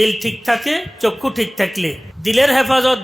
দিল ঠিক থাকে, চক্ষু ঠিক থাকলে। দিলের হেফাজত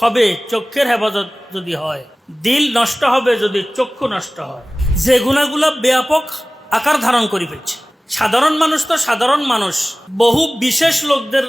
হবে, চক্ষের হেফাজত যদি হয়। দিল নষ্ট হবে যদি চক্ষু নষ্ট হয়। যে গুণাগুলো ব্যাপক আকার ধারণ করে ফেলছে। সাধারণ মানুষ তো সাধারণ মানুষ। বহু বিশেষ লোকদের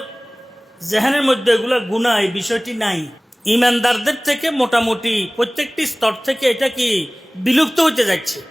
জেহানের মধ্যে এগুলো গুণা, এই বিষয়টি নাই। ইমানদারদের থেকে মোটামুটি প্রত্যেকটি স্তর থেকে এটা কি বিলুপ্ত হতে যাচ্ছে?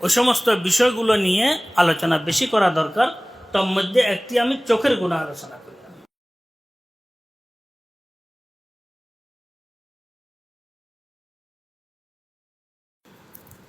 ওই সমস্ত বিষয়গুলো নিয়ে আলোচনা বেশি করা দরকার। তার মধ্যে একটি আমি চোখের গুণা আলোচনা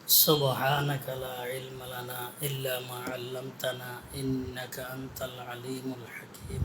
سبحانك لا علم لنا إلا ما علمتنا إنك أنت العليم الحكيم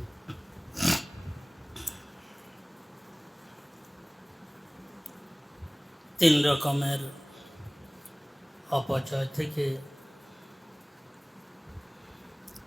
তিন রকমের অপচয় থেকে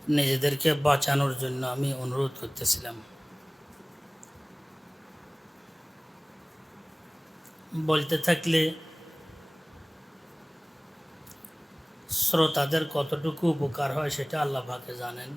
নিজেদেরকে বাঁচানোর জন্য আমি অনুরোধ করতেছিলাম বলতে থাকলে শ্রোতাদের কতটুকু উপকার হয় সেটা আল্লাহ পাকে জানেন।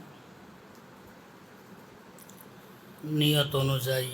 নিয়ত অনুযায়ী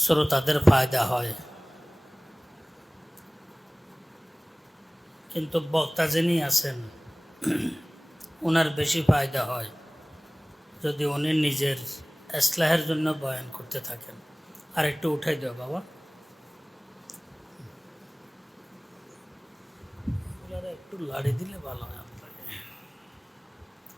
শ্রোতাদের ফায়দা হয়। কিন্তু বক্তা যিনি আছেন ওনার বেশি ফায়দা হয় যদি উনি নিজের ইসলাহের জন্য বয়ান করতে থাকেন। আর একটু উঠাই দাও বাবা এগুলারে একটু লাড়ি দিলে ভালো হয় আপনাকে।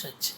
সচ্ছি,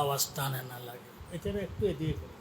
আওয়াজ টানে না লাগে। এটারে একটু এদিকে করে।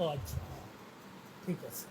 ও আচ্ছা ঠিক আছে।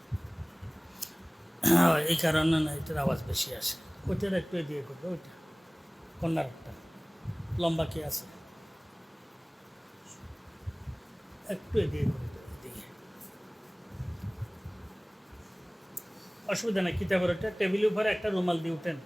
এই কারণে না এটার আওয়াজ বেশি আসে। ওইটার একটু এদিকে করবে ওইটা। একটা। লম্বা কি আছে? একটু এদিকে করে দেবে এদিকে অসুবিধা নেই কিতাবের ওটা টেবিলের উপরে একটা রুমাল দিয়ে উঠেন।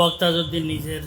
বক্তা যদি নিজের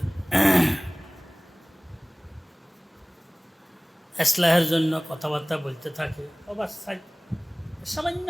ইসলাহের জন্য কথাবার্তা বলতে থাকে, ও বাস সামান্য।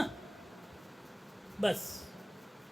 বাস,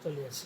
চলে আসে।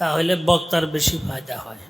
তাহলে বক্তার বেশি ফায়দা হয়।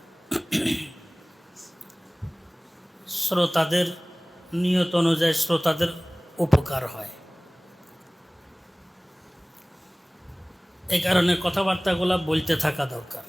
শ্রোতাদের নিয়ত অনুযায়ী শ্রোতাদের উপকার হয়। এই কারণে কথাবার্তাগুলো বলতে থাকা দরকার,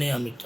নিয়মিত।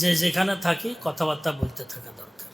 যে যেখানে থাকি কথাবার্তা বলতে থাকা দরকার।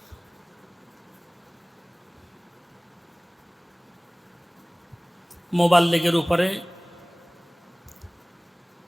মোবাইল লেগের উপরে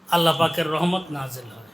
আল্লাহ পাকের রহমত নাজিল হয়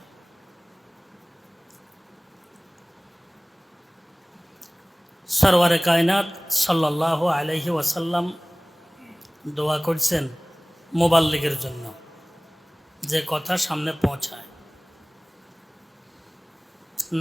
সরওয়ারে কায়নাত সাল্লাহ আলহি ওয়াসাল্লাম দোয়া করছেন মোবাইল লেগের জন্য। যে কথা সামনে পৌঁছায়।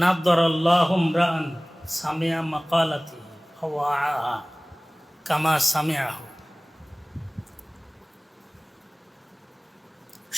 নাদ্দর আল্লাহ রান সামিয়া মকালাতি কামা সামিয়াহ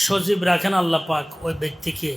সজীব রাখেন আল্লাহ পাক ওই ব্যক্তিকে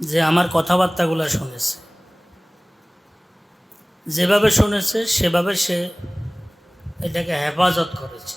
যে আমার কথাবার্তাগুলো শুনেছে। যেভাবে শুনেছে, সেভাবে সে এটাকে হেফাজত করেছে।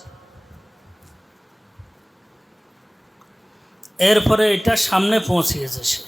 এরপরে এটা সামনে পৌঁছিয়েছে সে।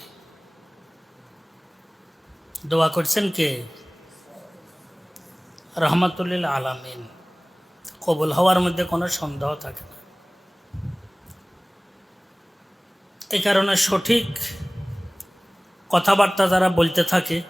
দোয়া করছেন কে? রহমতুল্লিল আলামিন। কবুল হওয়ার মধ্যে কোনো সন্দেহ থাকে না। এই কারণে সঠিক কথাবার্তা যারা বলতে থাকে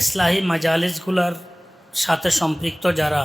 ইসলাহি মাজালিসগুলার সাথে সম্পৃক্ত যারা,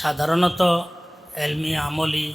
সাধারণত এলমি আমলি,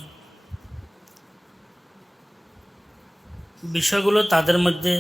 বিষয়গুলো তাদের মধ্যে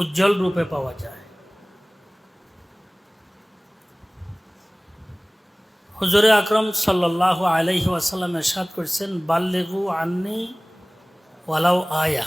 উজ্জ্বল রূপে পাওয়া যায়। হুজুরে আকরম সাল্লাহ আলাইহি ওয়াসাল্লাম এরশাদ করছেন, বাল্লেগু আন্নি ওয়ালাউ আয়া।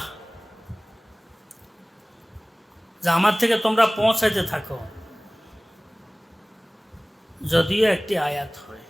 যে আমার থেকে তোমরা পৌঁছাইতে থাকো। যদিও একটি আয়াত হয়।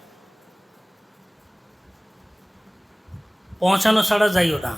পৌঁছানো ছাড়া যাইও না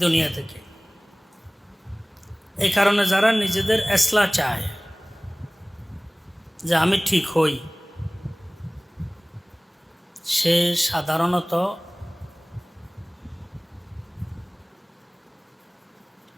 দুনিয়া থেকে। এই কারণে যারা নিজেদের এসলা চায় যে আমি ঠিক হই, সে সাধারণত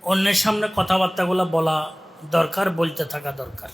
অন্যের সামনে কথাবার্তাগুলো বলা দরকার, বলতে থাকা দরকার।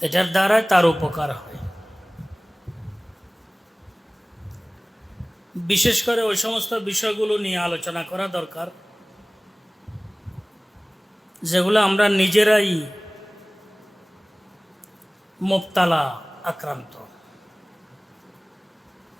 এটার দ্বারা তার উপকার হয়। বিশেষ করে ওই সমস্ত বিষয়গুলো নিয়ে আলোচনা করা দরকার, যেগুলো আমরা নিজেরাই মোবতালা আক্রান্ত।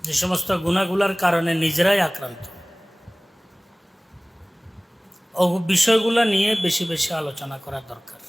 যে সমস্ত গুণাগুলার কারণে নিজেরাই আক্রান্ত। বিষয়গুলো নিয়ে বেশি বেশি আলোচনা করা দরকার।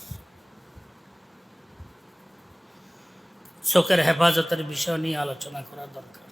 চোখের হেফাজতের বিষয় নিয়ে আলোচনা করা দরকার।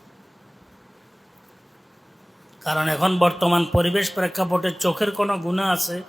কারণ এখন বর্তমান পরিবেশ প্রেক্ষাপটে চোখের কোনো গুণা আছে?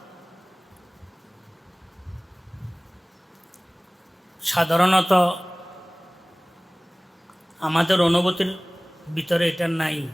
সাধারণত আমাদের অনুভূতির ভিতরে এটা নাই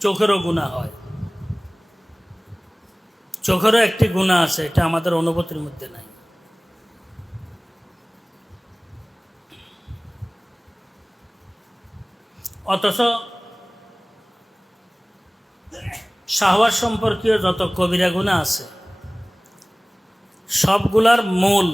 চোখেরও গুণা হয়। চোখেরও একটি গুণা আছে, এটা আমাদের অনুভূতির মধ্যে নাই। অথচ শাহওয়াজ সম্পর্কীয় যত কবিরা গুণা আছে, সবগুলার মূল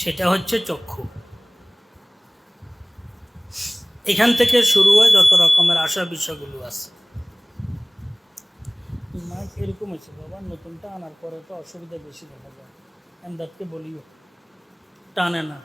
সেটা হচ্ছে চক্ষু। এখান থেকে শুরু হয় যত রকমের আশা বিষয়গুলো আছে। এরকম হয়েছে বাবা নতুনটা আনার পরে তো অসুবিধা বেশি দেখা যায় এমদাদকে বলিও টানে না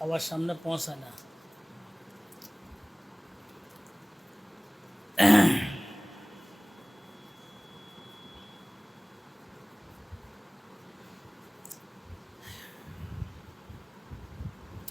আবার সামনে পৌঁছায় না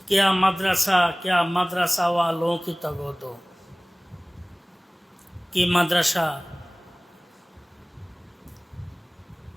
क्या मदरसा क्या मदरसा वालों की तगो दो कि मदरसा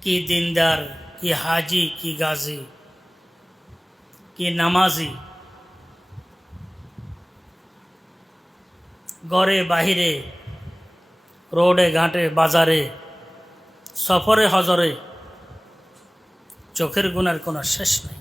কি দিনদার, কি হাজি, কি গাজী, কি নামাজি। ঘরে, বাহিরে, রোডে, ঘাটে, বাজারে, সফরে, হজরে, চোখের গুণার কোনো শেষ নেই।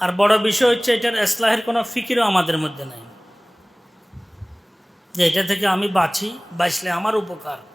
আর বড় বিষয় হচ্ছে এটার এসলাহের কোনো ফিকিরও আমাদের মধ্যে নাই। যে এটা থেকে আমি বাঁচি, বাঁচলে আমার উপকার।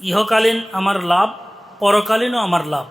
ইহকালীন আমার লাভ, পরকালীনও আমার লাভ।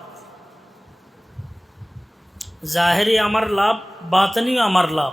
জাহেরি আমার লাভ, বাতনিও আমার লাভ।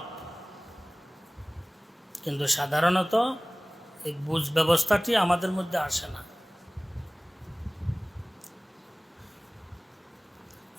কিন্তু সাধারণত এই বুঝ ব্যবস্থাটি আমাদের মধ্যে আসে না।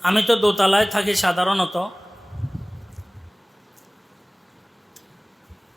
আমি তো দোতলায় থাকি সাধারণত।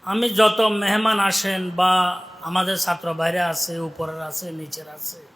আমি যত মেহমান আসেন বা আমাদের ছাত্র বাইরে আছে, উপরের আছে, নিচের আছে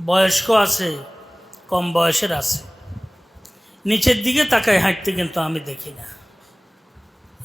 বয়স্ক আছে, কম বয়সের আছে। নিচের দিকে তাকায় হাঁটতে কিন্তু আমি দেখি না।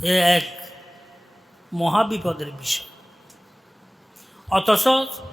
এ এক মহাবিপদের বিষয়। অথচ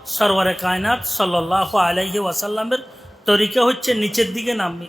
সরওয়ারে কায়নাত সাল্লাহ আলাইহি ওয়াসাল্লামের তরিকা হচ্ছে নিচের দিকে নামি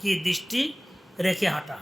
কি দৃষ্টি রেখে হাঁটা।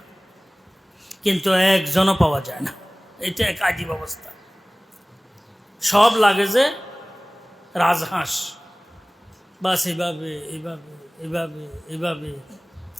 কিন্তু একজনও পাওয়া যায় না। এটা এক আজীব অবস্থা। সব লাগে যে রাজহাঁস। বাস এভাবে এভাবে এভাবে এভাবে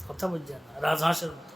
কথা বলছে না, রাজহাঁসের মতো।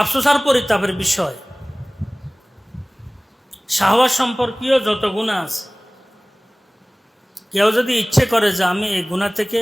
আফসোস আর পরিতাপের বিষয় শাহবাজ সম্পর্কীয় যত গুণা আছে, কেউ যদি ইচ্ছে করে যে আমি এই গুণা থেকে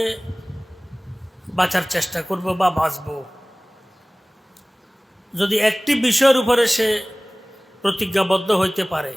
বাঁচার চেষ্টা করব বা বাঁচব, যদি একটি বিষয়ের উপরে সে প্রতিজ্ঞাবদ্ধ হইতে পারে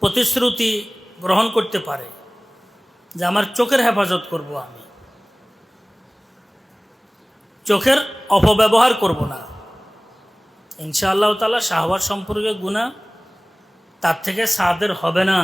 প্রতিশ্রুতি গ্রহণ করতে পারে, যে আমার চোখের হেফাজত করব আমি। চোখের অপব্যবহার করব না। ইনশাআল্লাহ তালা শাহবাজ সম্পর্কে গুণা তার থেকে সাদের হবে না।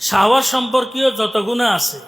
শাহওয়াজ সম্পর্কীয় যত গুণা আছে,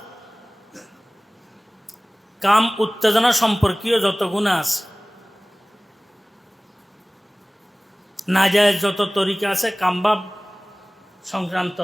কাম উত্তেজনা সম্পর্কীয় যত গুণা আছে না যায় যত তরিকা আছে, কামবাব সংক্রান্ত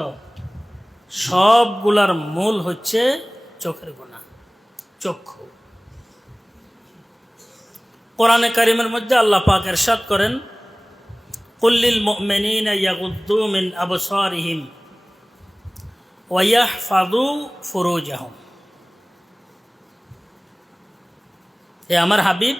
সবগুলার মূল হচ্ছে চোখের গোনা, চক্ষু। কোরআনে কারিমের মধ্যে আল্লাহ পাক এরশাদ করেন কুল্লিল মুমিনিন ইয়াগুদ্দু মিন আবসারিহিম ওয়া ইয়াহফাযু ফুরুজাহুম। এ আমার হাবিব,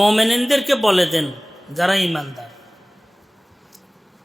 মোমেনিনদেরকে বলে দেন যারা ইমানদার।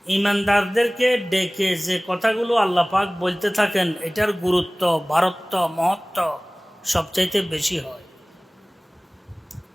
ইমানদারদেরকে ডেকে যে কথাগুলো আল্লাহ পাক বলতে থাকেন, এটার গুরুত্ব ভারত্ব মহত্ব সবচাইতে বেশি হয়।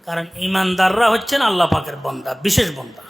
কারণ ইমানদাররা হচ্ছেন আল্লাহ পাকের বন্দা, বিশেষ বন্দা।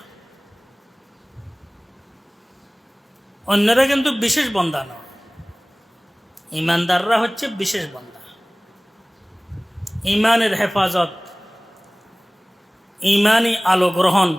অন্যরা কিন্তু বিশেষ বন্দা নয়। ইমানদাররা হচ্ছে বিশেষ বন্দা। ইমানের হেফাজত, ইমানই আলো গ্রহণ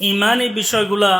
ইমানই বিষয়গুলা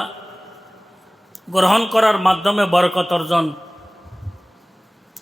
গ্রহণ করার মাধ্যমে বরকত অর্জন।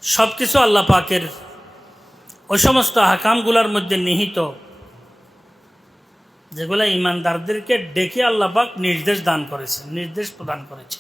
সব কিছু আল্লাহ পাকের ওই সমস্ত হাকামগুলার মধ্যে নিহিত। যেগুলা ইমানদারদেরকে ডেকে আল্লাহ পাক নির্দেশ দান করেছে নির্দেশ প্রদান করেছে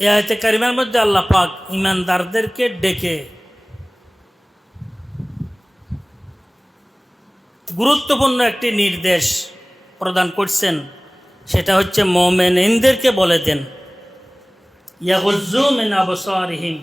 এ আয়তে কারিমার মধ্যে আল্লাহ পাক ইমানদারদেরকে ডেকে গুরুত্বপূর্ণ একটি নির্দেশ প্রদান করছেন, সেটা হচ্ছে মোমেনদেরকে বলে দেন। ইয়াগুজ্জু মিন আবসারিহিম,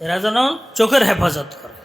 এরা যেন চোখের হেফাজত করে।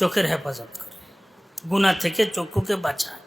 চোখের হেফাজত করে, গুণা থেকে চক্ষুকে বাঁচায়।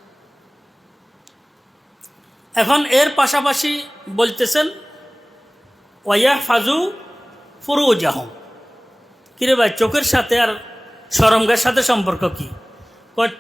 এখন এর পাশাপাশি বলতেছেন ওয়া ফাজু ফুরুজাহম। কিরে ভাই, চোখের সাথে আর সরমগার সাথে সম্পর্ক কি?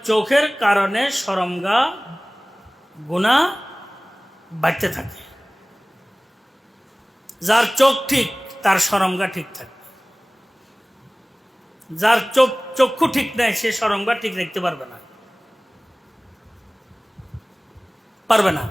চোখের কারণে সরমগা গুণা বাড়তে থাকে। যার চোখ ঠিক, তার সরমগা ঠিক থাকবে যার চোখ, চক্ষু ঠিক নেয় সে সরমগা ঠিক দেখতে পারবে না। পারবে না।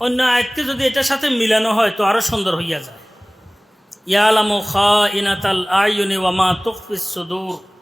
অন্য আয়ত্তে যদি এটার সাথে মিলানো হয়, তো আরও সুন্দর হইয়া যায়। ইয়ালামু খা ইনাতাল আয়ুনি ওয়ামা তুফিস সুদূর।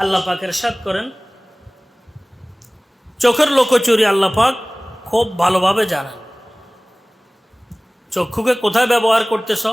আল্লাহ পাকের সাত করেন। চোখের লোকচুরি আল্লাহ পাক খুব ভালোভাবে জানেন। চক্ষুকে কোথায় ব্যবহার করতেছ?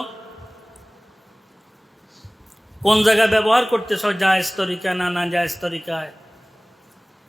কোন জায়গায় ব্যবহার করতেছ? জায়েজ তরিকায় না না জায়েজ তরিকায়?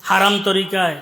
হারাম তরিকায়?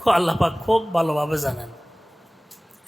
খুব আল্লাহ পাক খুব ভালোভাবে জানেন।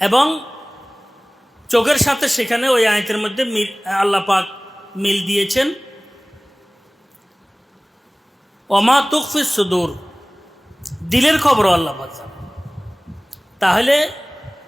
এবং চোখের সাথে সেখানে ওই আয়তের মধ্যে মিল আল্লাহ পাক মিল দিয়েছেন। অমা তুকফিস সুদূর। দিলের খবরও আল্লাহ জানেন। তাহলে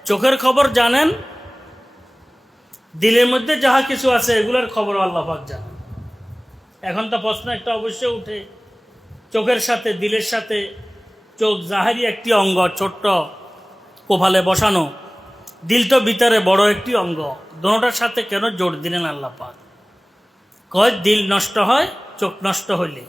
চোখের খবর জানেন, দিলের মধ্যে যাহা কিছু আছে এগুলোর খবরও আল্লাহ পাক জানেন। এখন তো প্রশ্ন একটা অবশ্যই উঠে, চোখের সাথে, দিলের সাথে চোখ জাহারি একটি অঙ্গ, ছোট্ট কোফালে বসানো। দিল তো ভিতরে বড় একটি অঙ্গ, দোনোটার সাথে কেন জোর দিলেন আল্লাহ পাক? কয়, দিল নষ্ট হয়, চোখ নষ্ট হইলে।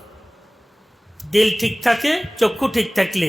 দিল ঠিক থাকে, চক্ষু ঠিক থাকলে।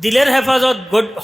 দিলের হেফাজত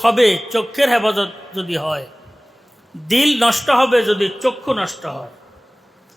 হবে, চক্ষের হেফাজত যদি হয়। দিল নষ্ট হবে যদি চক্ষু নষ্ট হয়।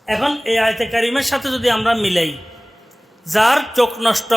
এখন এই আয়তে কারিমের সাথে যদি আমরা মিলাই, যার চোখ নষ্ট,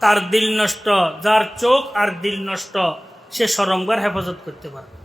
তার দিল নষ্ট, যার চোখ আর দিল নষ্ট, সে সরঙ্গার হেফাজত করতে পারবে।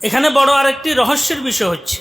এখানে বড় আরেকটি রহস্যের বিষয় হচ্ছে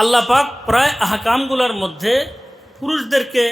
আল্লাহ পাক প্রায় আহকামগুলোর মধ্যে পুরুষদেরকে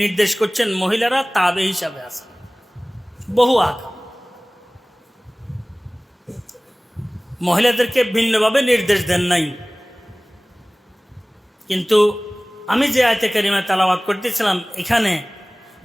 নির্দেশ করছেন, মহিলারা তাবে হিসাবে আছে বহু আহকাম। মহিলাদেরকে ভিন্নভাবে নির্দেশ দেন নাই। কিন্তু আমি যে আয়তে কারিমা তালাবাদ করতেছিলাম, এখানে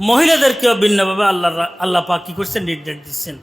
মহিলাদেরকেও ভিন্নভাবে আল্লাহ আল্লাহ পাক কী করছেন? নির্দেশ দিচ্ছেন।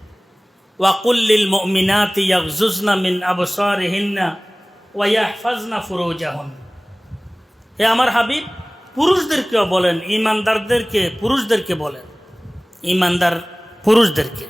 ওয়াকুল্লিল মিনাতি ইয়াকজুজনা মিন আবসারিহিন্না ওয়া ইয়াহফাজনা ফুরুজাহুন। হে আমার হাবিব, পুরুষদেরকেও বলেন, ইমানদারদেরকে, পুরুষদেরকে বলেন। ইমানদার পুরুষদেরকে,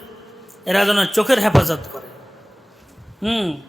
এরা যেন চোখের হেফাজত করে। হুম,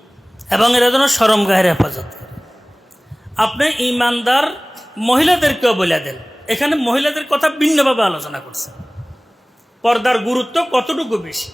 এবং এরা যেন সরমগাহের হেফাজত করে। আপনি ইমানদার মহিলাদেরকেও বলে দেন। এখানে মহিলাদের কথা ভিন্নভাবে আলোচনা করছেন পর্দার গুরুত্ব কতটুকু বেশি?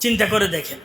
চিন্তা করে দেখেন।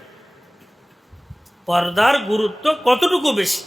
পর্দার গুরুত্ব কতটুকু বেশি?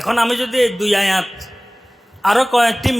এখন আমি যদি এই দুই আয়াত আরও কয়েকটি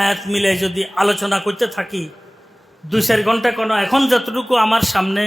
আয়াত মিলে যদি আলোচনা করতে থাকি, দুই চার ঘণ্টা কোনো, এখন যতটুকু আমার সামনে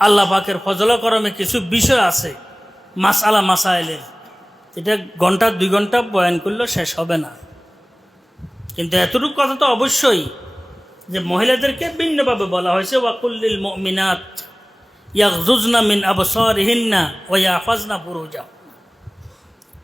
আল্লাহ পাকের ফজল করমে কিছু বিষয় আছে মাস মাসালা মাসাইলের, এটা ঘণ্টা, দুই ঘণ্টা বয়ান করলেও শেষ হবে না। কিন্তু এতটুকু কথা তো অবশ্যই, যে মহিলাদেরকে ভিন্নভাবে বলা হয়েছে, ওয়াকুল্লিল মিনাত ইয়াকজুজনা মিন আবসর আবসরিহিন্না ওয়া ইয়াফাজনা ফুরুজা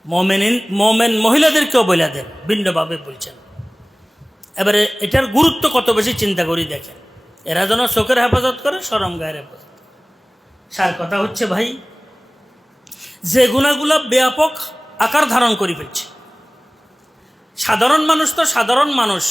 মোমেন মোমেন মহিলাদেরকেও বলে দেন, ভিন্নভাবে বলছেন। এবারে এটার গুরুত্ব কত বেশি চিন্তা করি দেখেন। এরা যেন চোখের হেফাজত করে, সরম গায়ের হেফাজত সার কথা হচ্ছে ভাই, যে গুণাগুলা ব্যাপক আকার ধারণ করে ফেলছে। সাধারণ মানুষ তো সাধারণ মানুষ।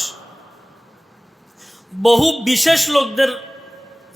বহু বিশেষ লোকদের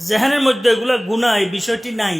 জেহানের মধ্যে এগুলা গুণা এই বিষয়টি নাই।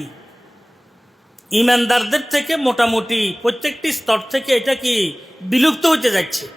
ইমানদারদের থেকে মোটামুটি প্রত্যেকটি স্তর থেকে এটা কি বিলুপ্ত হতে যাচ্ছে?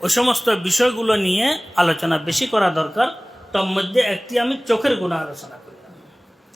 ওই সমস্ত বিষয়গুলো নিয়ে আলোচনা বেশি করা দরকার। তার মধ্যে একটি আমি চোখের গুণা আলোচনা করলাম।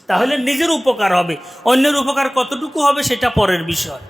তাহলে নিজের উপকার হবে। অন্যের উপকার কতটুকু হবে সেটা পরের বিষয়।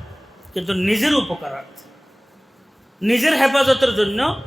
কিন্তু নিজের উপকারার্থে নিজের হেফাজতের জন্য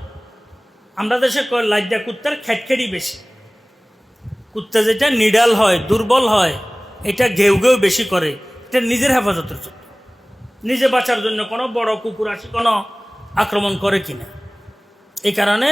আমরা দেশে লাজ্জা কুত্তার খ্যাটখেড়ি বেশি। কুত্তা যেটা নিডাল হয়, দুর্বল হয়, এটা ঘেউ ঘেউ বেশি করে। এটা নিজের হেফাজতের জন্য নিজে বাঁচার জন্য কোনো বড় কুকুর আসি, কোনো আক্রমণ করে কি না এই কারণে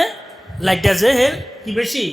লাইটটা যে হে কি বেশি?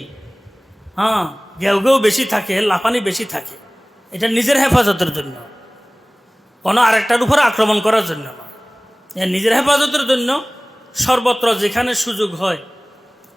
হ্যাঁ ঘেউ ঘেউ বেশি থাকে, লাফানি বেশি থাকে। এটা নিজের হেফাজতের জন্য। কোনো আরেকটার উপর আক্রমণ করার জন্য না। এ নিজের হেফাজতের জন্য সর্বত্র যেখানে সুযোগ হয়,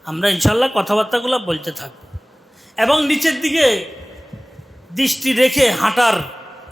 আমরা ইনশাল্লাহ কথাবার্তাগুলো বলতে থাকব। এবং নিচের দিকে দৃষ্টি রেখে হাঁটার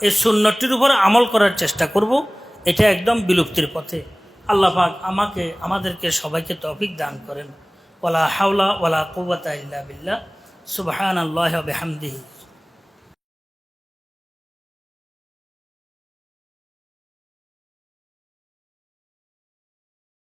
এই সুন্নতির উপর আমল করার চেষ্টা করব, এটা একদম বিলুপ্তির পথে। আল্লাহ পাক আমাকে, আমাদেরকে সবাইকে তফিক দান করেন। ওলা হাওলা ওলা কুবতা ইল্লা বিল্লাহ। সুবাহান আল্লাহ বিহামদিহি।